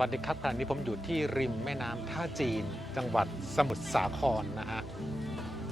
วัสดีครับขณะนี้ผมอยู่ที่ริมแม่น้ำท่าจีน จังหวัดสมุทรสาครนะฮะ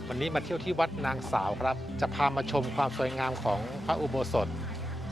วันนี้มาเที่ยวที่วัดนางสาวครับ จะพามาชมความสวยงามของพระอุโบสถ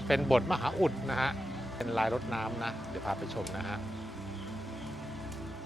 เป็นบทมหาอุดนะฮะเป็นลายรถน้ำนะ เดี๋ยวพาไปชมนะฮะ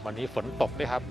วันนี้ฝนตกด้วยครับ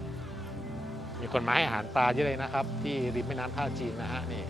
มีคนมาให้อาหารปลาเยอะเลยนะครับ ที่ริมแม่น้ำท่าจีนนะฮะนี่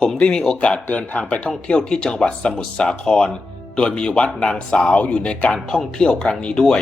ผมได้มีโอกาสเดินทางไปท่องเที่ยวที่จังหวัดสมุทรสาคร โดยมีวัดนางสาวอยู่ในการท่องเที่ยวครั้งนี้ด้วย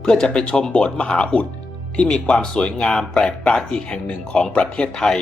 เพื่อจะไปชมโบสถ์มหาอุดที่มีความสวยงามแปลกตาอีกแห่งหนึ่งของประเทศไทย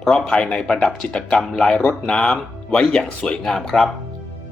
เพราะภายในประดับจิตรกรรมลายรถน้ำไว้อย่างสวยงามครับ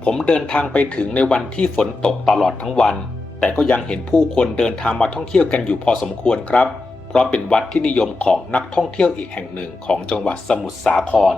ผมเดินทางไปถึงในวันที่ฝนตกตลอดทั้งวัน แต่ก็ยังเห็นผู้คนเดินทางมาท่องเที่ยวกันอยู่พอสมควรครับ เพราะเป็นวัดที่นิยมของนักท่องเที่ยวอีกแห่งหนึ่งของจังหวัดสมุทรสาคร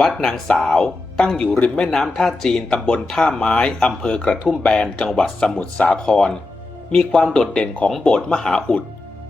วัดนางสาว ตั้งอยู่ริมแม่น้ำท่าจีนตำบลท่าไม้อำเภอกระทุ่มแบนจังหวัดสมุทรสาคร มีความโดดเด่นของโบสถ์มหาอุด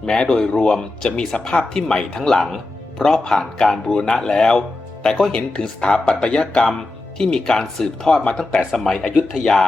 แม้โดยรวมจะมีสภาพที่ใหม่ทั้งหลัง เพราะผ่านการบูรณะแล้ว แต่ก็เห็นถึงสถาปัตยกรรมที่มีการสืบทอดมาตั้งแต่สมัยอยุธยา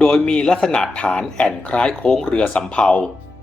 โดยมีลักษณะฐานแอ่นคล้ายโค้งเรือสำเภา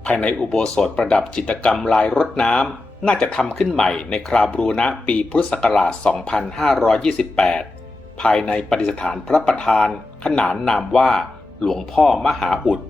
ภายในอุโบสถประดับจิตรกรรมลายรถน้ำน่าจะทำขึ้นใหม่ในคราวบรูณะปีพุทธศักราช 2528 ภายในประดิษฐานพระประธานขนานนามว่าหลวงพ่อมหาอุด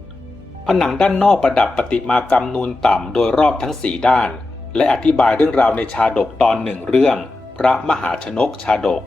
ผนังด้านนอกประดับประติมากรรมนูนต่ำโดยรอบทั้งสีด้าน และอธิบายเรื่องราวในชาดกตอนหนึ่งเรื่อง พระมหาชนกชาดก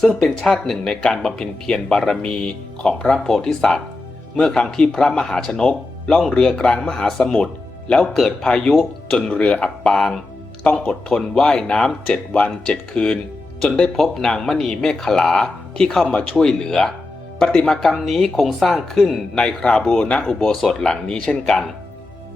ซึ่งเป็นชาติหนึ่งในการบำเพ็ญเพียรบารมีของพระโพธิสัตว์ เมื่อครั้งที่พระมหาชนกล่องเรือกลางมหาสมุทรแล้วเกิดพายุจนเรืออับปาง ต้องอดทนว่ายน้ำเจ็ดวันเจ็ดคืน จนได้พบนางมณีเมฆขลาที่เข้ามาช่วยเหลือ ปฏิมากรรมนี้คงสร้างขึ้นในคราบูรณอุโบสถหลังนี้เช่นกัน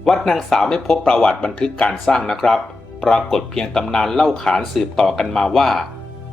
วัดนางสาวไม่พบประวัติบันทึกการสร้างนะครับ ปรากฏเพียงตำนานเล่าขานสืบต่อกันมาว่า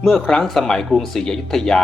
เมื่อครั้งสมัยกรุงศรีอยุธยา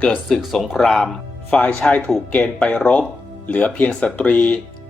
เกิดศึกสงคราม ฝ่ายชายถูกเกณฑ์ไปรบ เหลือเพียงสตรี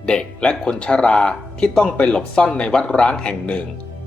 เด็กและคนชราที่ต้องไปหลบซ่อนในวัดร้างแห่งหนึ่ง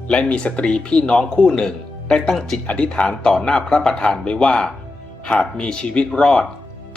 และมีสตรีพี่น้องคู่หนึ่ง ได้ตั้งจิตอธิษฐานต่อหน้าพระประธานไว้ว่า หากมีชีวิตรอด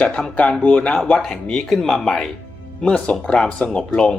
จะทำการบูรณะวัดแห่งนี้ขึ้นมาใหม่ เมื่อสงครามสงบลง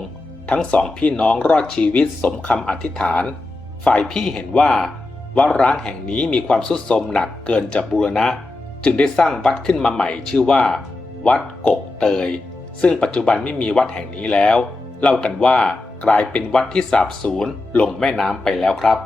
ทั้งสองพี่น้องรอดชีวิตสมคำอธิษฐาน ฝ่ายพี่เห็นว่า วัดร้างแห่งนี้มีความสุดโทรมหนักเกินจะบูรณะ จึงได้สร้างวัดขึ้นมาใหม่ชื่อว่า วัดกกเตย ซึ่งปัจจุบันไม่มีวัดแห่งนี้แล้ว เล่ากันว่ากลายเป็นวัดที่สาบสูญลงแม่น้ำไปแล้วครับ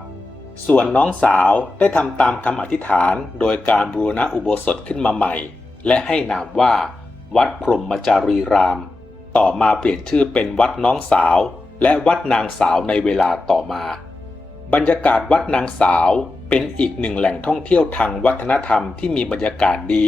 ส่วนน้องสาวได้ทำตามคำอธิษฐานโดยการบูรณะอุโบสถขึ้นมาใหม่ และให้นามว่า วัดพรหมจารีราม ต่อมาเปลี่ยนชื่อเป็นวัดน้องสาว และวัดนางสาวในเวลาต่อมา บรรยากาศวัดนางสาวเป็นอีกหนึ่งแหล่งท่องเที่ยวทางวัฒนธรรมที่มีบรรยากาศดี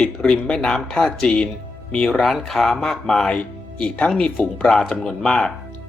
ติดริมแม่น้ำท่าจีน มีร้านค้ามากมาย อีกทั้งมีฝูงปลาจำนวนมาก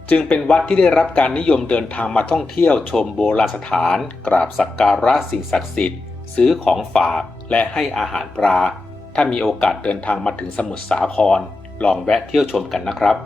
จึงเป็นวัดที่ได้รับการนิยมเดินทางมาท่องเที่ยวชมโบราณสถาน กราบสักการะสิ่งศักดิ์สิทธิ์ ซื้อของฝากและให้อาหารปลา ถ้ามีโอกาสเดินทางมาถึงสมุทรสาคร ลองแวะเที่ยวชมกันนะครับ